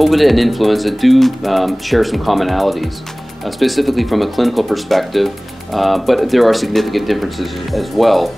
COVID and influenza do um, share some commonalities, uh, specifically from a clinical perspective, uh, but there are significant differences as well.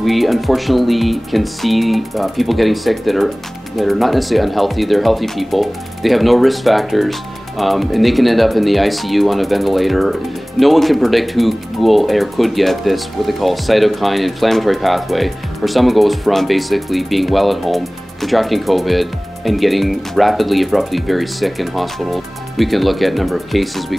We unfortunately can see uh, people getting sick that are that are not necessarily unhealthy. They're healthy people. They have no risk factors. Um, and they can end up in the ICU on a ventilator. No one can predict who will or could get this, what they call cytokine inflammatory pathway, where someone goes from basically being well at home, contracting COVID, and getting rapidly, abruptly very sick in hospital. We can look at number of cases, we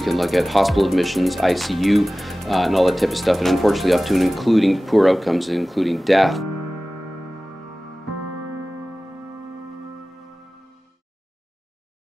can look at hospital admissions, ICU, uh, and all that type of stuff, and unfortunately up to and including poor outcomes, including death.